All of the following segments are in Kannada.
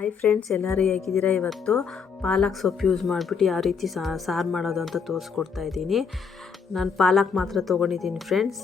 ಹಾಯ್ ಫ್ರೆಂಡ್ಸ್ ಎಲ್ಲರೂ ಹೇಗಿದ್ದೀರಾ? ಇವತ್ತು ಪಾಲಕ್ ಸೊಪ್ಪು ಯೂಸ್ ಮಾಡಿಬಿಟ್ಟು ಯಾವ ರೀತಿ ಸಾರು ಮಾಡೋದು ಅಂತ ತೋರಿಸ್ಕೊಡ್ತಾ ಇದ್ದೀನಿ. ನಾನು ಪಾಲಕ್ ಮಾತ್ರ ತೊಗೊಂಡಿದ್ದೀನಿ ಫ್ರೆಂಡ್ಸ್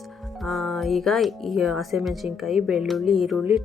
ಈಗ ಈ ಹಸಿಮೆಣ್ಸಿನ್ಕಾಯಿ, ಬೆಳ್ಳುಳ್ಳಿ, ಈರುಳ್ಳಿ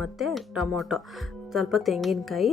ಮತ್ತು ಟೊಮೊಟೊ. ಸ್ವಲ್ಪ ತೆಂಗಿನಕಾಯಿ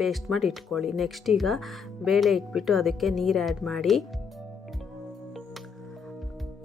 ಪೇಸ್ಟ್ ಮಾಡಿ ಇಟ್ಕೊಳ್ಳಿ. ನೆಕ್ಸ್ಟ್ ಈಗ ಬೇಳೆ ಇಟ್ಬಿಟ್ಟು ಅದಕ್ಕೆ ನೀರು ಆ್ಯಡ್ ಮಾಡಿ,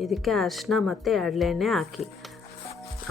ಇದಕ್ಕೆ ಅರಿಶಿನ ಮತ್ತು ಎಳ್ಳೆಣ್ಣೆ ಹಾಕಿ.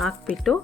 ಹಾಕ್ಬಿಟ್ಟು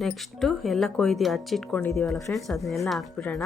ನೆಕ್ಸ್ಟು ಎಲ್ಲ ಕೊಯ್ದು ಹಚ್ಚಿಟ್ಕೊಂಡಿದ್ದೀವಲ್ಲ ಫ್ರೆಂಡ್ಸ್, ಅದನ್ನೆಲ್ಲ ಹಾಕ್ಬಿಡೋಣ.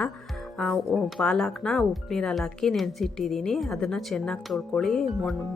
ಪಾಲಕ್ನ ಉಪ್ಪು ನೀರಲ್ಲಿ ಹಾಕಿ ನೆನೆಸಿಟ್ಟಿದ್ದೀನಿ. ಅದನ್ನು ಚೆನ್ನಾಗಿ ತೊಳ್ಕೊಳ್ಳಿ. ಮಣ್ಣು,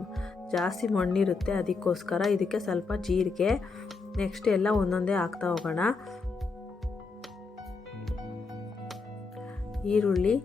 ಜಾಸ್ತಿ ಮಣ್ಣಿರುತ್ತೆ, ಅದಕ್ಕೋಸ್ಕರ ಇದಕ್ಕೆ ಸ್ವಲ್ಪ ಜೀರಿಗೆ. ನೆಕ್ಸ್ಟ್ ಎಲ್ಲ ಒಂದೊಂದೇ ಹಾಕ್ತಾ ಹೋಗೋಣ. ಈರುಳ್ಳಿ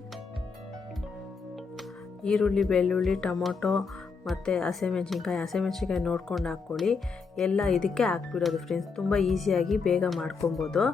ಈರುಳ್ಳಿ, ಬೆಳ್ಳುಳ್ಳಿ, ಟೊಮೊಟೊ ಮತ್ತು ಹಸಿಮೆಣ್ಸಿನ್ಕಾಯಿ ಹಸಿಮೆಣ್ಸಿನ್ಕಾಯಿ ನೋಡ್ಕೊಂಡು ಹಾಕ್ಕೊಳ್ಳಿ. ಎಲ್ಲ ಇದಕ್ಕೆ ಹಾಕ್ಬಿಡೋದು ಫ್ರೆಂಡ್ಸ್ ತುಂಬ ಈಸಿಯಾಗಿ ಬೇಗ ಮಾಡ್ಕೊಬೋದು.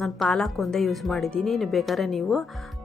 ನಾನು ಪಾಲಕ್ ಒಂದೇ ಯೂಸ್ ಮಾಡಿದ್ದೀನಿ. ಬೇಕಾದ್ರೆ ನೀವು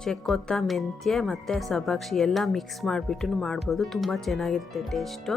ಚೆಕ್ಕೊತ್ತ, ಮೆಂತ್ಯ ಮತ್ತು ಸಬಾಕ್ಷಿ ಎಲ್ಲ ಮಿಕ್ಸ್ ಮಾಡಿಬಿಟ್ಟು ಮಾಡ್ಬೋದು. ತುಂಬ ಚೆನ್ನಾಗಿರುತ್ತೆ ಟೇಸ್ಟು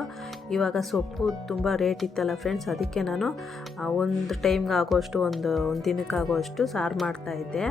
ಇವಾಗ ಸೊಪ್ಪು ತುಂಬ ರೇಟ್ ಇತ್ತಲ್ಲ ಫ್ರೆಂಡ್ಸ್ ಅದಕ್ಕೆ ನಾನು ಒಂದು ಟೈಮ್ಗೆ ಆಗೋಷ್ಟು ಒಂದು ಒಂದು ದಿನಕ್ಕೆ ಆಗೋಷ್ಟು ಸಾರು ಮಾಡ್ತಾಯಿದ್ದೆ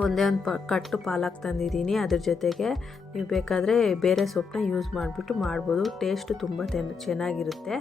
ಒಂದೇ ಒಂದು ಪ ಕಟ್ಟು ಪಾಲಕ್ ತಂದಿದ್ದೀನಿ ಅದ್ರ ಜೊತೆಗೆ ನೀವು ಬೇಕಾದರೆ ಬೇರೆ ಸೊಪ್ಪನ್ನ ಯೂಸ್ ಮಾಡಿಬಿಟ್ಟು ಮಾಡ್ಬೋದು. ಟೇಸ್ಟು ತುಂಬ ಚೆನ್ನಾಗಿರುತ್ತೆ.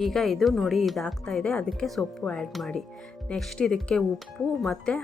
ಈಗ ಇದು ನೋಡಿ ಇದಾಗ್ತಾ ಇದೆ. ಅದಕ್ಕೆ ಸೊಪ್ಪು ಆ್ಯಡ್ ಮಾಡಿ. ನೆಕ್ಸ್ಟ್ ಇದಕ್ಕೆ ಉಪ್ಪು ಮತ್ತು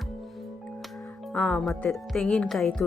ಮತ್ತು ತೆಂಗಿನಕಾಯಿ ತು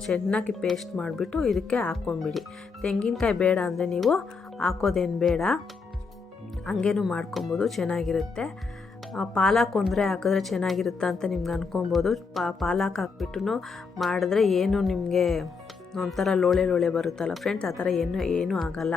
ಚೆನ್ನಾಗಿ ಪೇಸ್ಟ್ ಮಾಡಿಬಿಟ್ಟು ಇದಕ್ಕೆ ಹಾಕ್ಕೊಂಬಿಡಿ. ತೆಂಗಿನಕಾಯಿ ಬೇಡ ಅಂದರೆ ನೀವು ಹಾಕೋದೇನು ಬೇಡ. ಹಂಗೇನು ಮಾಡ್ಕೊಬೋದು. ಚೆನ್ನಾಗಿರುತ್ತೆ. ಪಾಲಕ್ ಒಂದರೆ ಹಾಕಿದ್ರೆ ಚೆನ್ನಾಗಿರುತ್ತೆ ಅಂತ ನಿಮ್ಗೆ ಅನ್ಕೊಬೋದು. ಪಾಲಕ್ ಹಾಕ್ಬಿಟ್ಟು ಮಾಡಿದ್ರೆ ಏನು ನಿಮಗೆ ಒಂಥರ ಲೋಳೆ ಲೋಳೆ ಬರುತ್ತಲ್ಲ ಫ್ರೆಂಡ್ಸ್ ಆ ಥರ ಏನು, ಏನೂ ಆಗೋಲ್ಲ.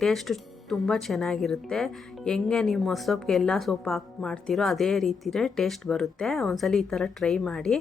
ಟೇಸ್ಟ್ ತುಂಬ ಚೆನ್ನಾಗಿರುತ್ತೆ. ಹೆಂಗೆ ನೀವು ಮೊಸೊಪ್ಪಿಗೆ ಎಲ್ಲ ಸೊಪ್ಪು ಹಾಕಿ, ಮಾಡ್ತೀರೋ ಅದೇ ರೀತಿಯೇ ಟೇಸ್ಟ್ ಬರುತ್ತೆ. ಒಂದ್ಸಲ ಈ ಥರ ಟ್ರೈ ಮಾಡಿ.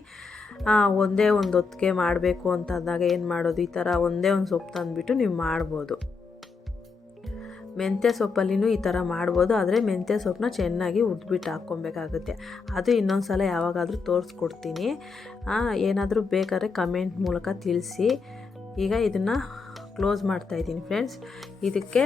ಒಂದೇ ಒಂದು ಹೊತ್ತಿಗೆ ಮಾಡಬೇಕು ಅಂತ ಅಂದಾಗ ಏನು ಮಾಡೋದು? ಈ ಥರ ಒಂದೇ ಒಂದು ಸೊಪ್ಪು ತಂದುಬಿಟ್ಟು ನೀವು ಮಾಡ್ಬೋದು. ಮೆಂತ್ಯ ಸೊಪ್ಪಲ್ಲಿನೂ ಈ ಥರ ಮಾಡ್ಬೋದು. ಆದರೆ ಮೆಂತ್ಯ ಸೊಪ್ಪನ್ನ ಚೆನ್ನಾಗಿ ಉದ್ಬಿಟ್ಟು ಹಾಕ್ಕೊಬೇಕಾಗುತ್ತೆ. ಅದು ಇನ್ನೊಂದು ಸಲ ಯಾವಾಗಾದರೂ ತೋರಿಸ್ಕೊಡ್ತೀನಿ. ಏನಾದರೂ ಬೇಕಾದ್ರೆ ಕಮೆಂಟ್ ಮೂಲಕ ತಿಳಿಸಿ. ಈಗ ಇದನ್ನು ಕ್ಲೋಸ್ ಮಾಡ್ತಾಯಿದ್ದೀನಿ ಫ್ರೆಂಡ್ಸ್. ಇದಕ್ಕೆ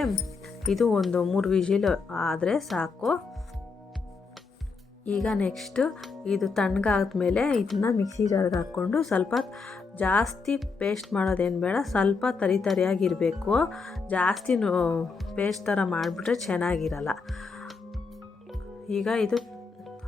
ಇದು ಒಂದು ಮೂರು ವಿಜಿಲ್ ಆದರೆ ಸಾಕು. ಈಗ ನೆಕ್ಸ್ಟು ಇದು ತಣ್ಣಗಾದ್ಮೇಲೆ ಇದನ್ನು ಮಿಕ್ಸಿ ಜಾರ್ಗೆ ಹಾಕ್ಕೊಂಡು ಸ್ವಲ್ಪ ಜಾಸ್ತಿ ಪೇಸ್ಟ್ ಮಾಡೋದೇನು ಬೇಡ, ಸ್ವಲ್ಪ ತರಿ ತರಿಯಾಗಿರಬೇಕು. ಜಾಸ್ತಿ ಪೇಸ್ಟ್ ಥರ ಮಾಡಿಬಿಟ್ರೆ ಚೆನ್ನಾಗಿರಲ್ಲ. ಈಗ ಇದು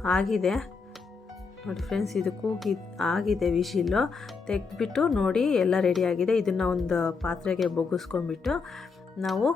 ಆಗಿದೆ. ನೋಡಿ ಫ್ರೆಂಡ್ಸ್, ಇದು ಕೂಗಿ ಆಗಿದೆ ವಿಶಿಲ್ಲು. ತೆಗೆದ್ಬಿಟ್ಟು ನೋಡಿ, ಎಲ್ಲ ರೆಡಿಯಾಗಿದೆ ಇದನ್ನು ಒಂದು ಪಾತ್ರೆಗೆ ಬೊಗ್ಗಿಸ್ಕೊಂಬಿಟ್ಟು ನಾವು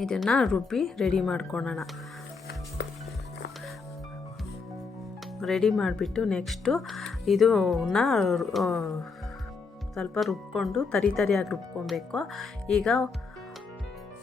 ಇದನ್ನು ರುಬ್ಬಿ ರೆಡಿ ಮಾಡ್ಕೊಳ್ಳೋಣ ರೆಡಿ ಮಾಡಿಬಿಟ್ಟು ನೆಕ್ಸ್ಟು ಇದನ್ನ ಸ್ವಲ್ಪ ರುಬ್ಕೊಂಡು ತರಿ ತರಿಯಾಗಿ ರುಬ್ಕೊಬೇಕು. ಈಗ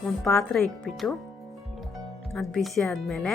ಒಂದು ಪಾತ್ರೆ ಇಟ್ಬಿಟ್ಟು ಅದು ಬಿಸಿ ಆದಮೇಲೆ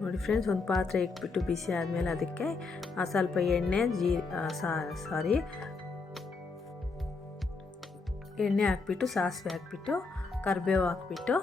ನೋಡಿ ಫ್ರೆಂಡ್ಸ್ ಒಂದು ಪಾತ್ರೆ ಇಟ್ಬಿಟ್ಟು ಬಿಸಿ ಆದಮೇಲೆ ಅದಕ್ಕೆ ಸ್ವಲ್ಪ ಎಣ್ಣೆ, ಜೀ ಸಾರಿ ಎಣ್ಣೆ ಹಾಕ್ಬಿಟ್ಟು, ಸಾಸಿವೆ ಹಾಕ್ಬಿಟ್ಟು, ಕರಿಬೇವು ಹಾಕ್ಬಿಟ್ಟು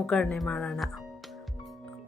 ಒಗ್ಗರಣೆ ಮಾಡೋಣ.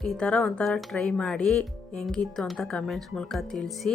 ಈ ಥರ ಒಂಥರ ಟ್ರೈ ಮಾಡಿ ಹೆಂಗಿತ್ತು ಅಂತ ಕಮೆಂಟ್ಸ್ ಮೂಲಕ ತಿಳಿಸಿ.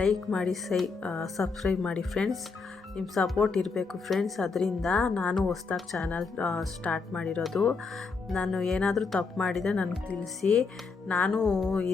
ಲೈಕ್ ಮಾಡಿ, ಸೈ ಸಬ್ಸ್ಕ್ರೈಬ್ ಮಾಡಿ ಫ್ರೆಂಡ್ಸ್. ನಿಮ್ಮ ಸಪೋರ್ಟ್ ಇರಬೇಕು ಫ್ರೆಂಡ್ಸ್. ಅದರಿಂದ ನಾನು ಹೊಸ್ದಾಗಿ ಚಾನಲ್ ಸ್ಟಾರ್ಟ್ ಮಾಡಿರೋದು. ನಾನು ಏನಾದರೂ ತಪ್ಪು ಮಾಡಿದರೆ ನನಗೆ ತಿಳಿಸಿ. ನಾನು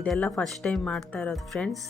ಇದೆಲ್ಲ ಫಸ್ಟ್ ಟೈಮ್ ಮಾಡ್ತಾ ಇರೋದು ಫ್ರೆಂಡ್ಸ್.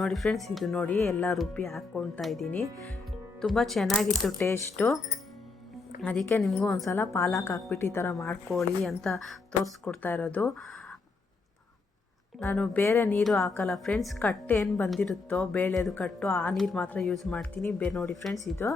ನೋಡಿ ಫ್ರೆಂಡ್ಸ್, ಇದು ನೋಡಿ ಎಲ್ಲ ರುಬ್ಬಿ ಹಾಕ್ಕೊಳ್ತಾ ಇದ್ದೀನಿ. ತುಂಬ ಚೆನ್ನಾಗಿತ್ತು ಟೇಸ್ಟು. ಅದಕ್ಕೆ ನಿಮಗೂ ಒಂದು ಸಲ ಪಾಲಕ್ ಹಾಕ್ಬಿಟ್ಟು ಈ ಥರ ಮಾಡ್ಕೊಳ್ಳಿ ಅಂತ ತೋರಿಸ್ಕೊಡ್ತಾ ಇರೋದು. ನಾನು ಬೇರೆ ನೀರು ಹಾಕಲ್ಲ ಫ್ರೆಂಡ್ಸ್, ಕಟ್ಟೆ ಏನು ಬಂದಿರುತ್ತೋ ಬೇಳೆದು ಕಟ್ಟು, ಆ ನೀರು ಮಾತ್ರ ಯೂಸ್ ಮಾಡ್ತೀನಿ. ಬೇ, ನೋಡಿ ಫ್ರೆಂಡ್ಸ್ ಇದು.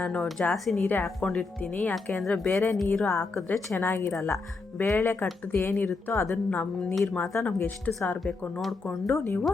ನಾನು ಜಾಸ್ತಿ ನೀರೇ ಹಾಕ್ಕೊಂಡಿರ್ತೀನಿ. ಯಾಕೆ ಅಂದರೆ ಬೇರೆ ನೀರು ಹಾಕಿದ್ರೆ ಚೆನ್ನಾಗಿರಲ್ಲ. ಬೇಳೆ ಕಟ್ಟದು ಏನಿರುತ್ತೋ ಅದನ್ನು ನಮ್ಮ ನೀರು ಮಾತ್ರ ನಮ್ಗೆ ಎಷ್ಟು ಸಾರು ಬೇಕೋ ನೋಡಿಕೊಂಡು ನೀವು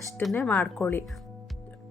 ಅಷ್ಟನ್ನೇ ಮಾಡ್ಕೊಳ್ಳಿ.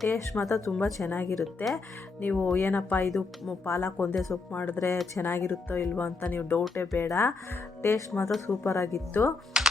ಟೇಸ್ಟ್ ಮಾತ್ರ ತುಂಬ ಚೆನ್ನಾಗಿರುತ್ತೆ. ನೀವು ಏನಪ್ಪ ಇದು ಪಾಲಕ್ ಒಂದೇ ಸೊಪ್ಪು ಮಾಡಿದ್ರೆ ಚೆನ್ನಾಗಿರುತ್ತೋ ಇಲ್ವೋ ಅಂತ ನೀವು ಡೌಟೇ ಬೇಡ. ಟೇಸ್ಟ್ ಮಾತ್ರ ಸೂಪರಾಗಿತ್ತು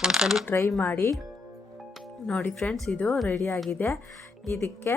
ಒಂದ್ಸಲಿ ಟ್ರೈ ಮಾಡಿ. ನೋಡಿ ಫ್ರೆಂಡ್ಸ್ ಇದು ರೆಡಿಯಾಗಿದೆ ಇದಕ್ಕೆ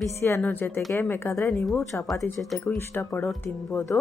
ಬಿಸಿ ಅನ್ನೋ ಜೊತೆಗೆ ಬೇಕಾದರೆ ನೀವು ಚಪಾತಿ ಜೊತೆಗೂ ಇಷ್ಟಪಡೋರು ತಿನ್ಬೋದು.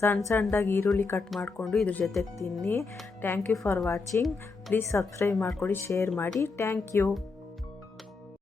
ಸಣ್ಣ ಸಣ್ಣದಾಗಿ ಈರುಳ್ಳಿ ಕಟ್ ಮಾಡಿಕೊಂಡು ಇದ್ರ ಜೊತೆಗೆ ತಿನ್ನಿ. Thank you for watching please subscribe ಮಾಡಿಕೊಡಿ ಶೇರ್ ಮಾಡಿ. Thank you